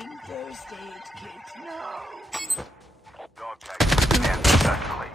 Thursday. first aid kit now. Dog tag.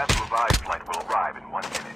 last revived flight will arrive in one minute.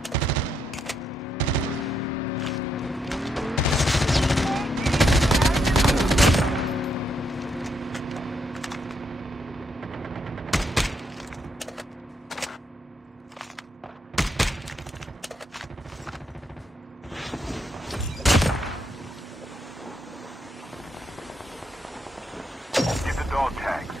dog tags.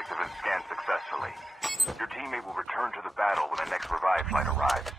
objective have been scanned successfully. Your teammate will return to the battle when the next revive flight arrives.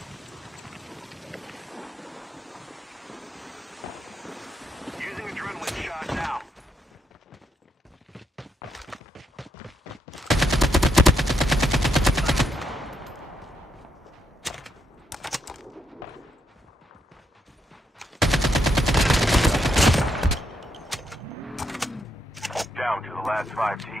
5G.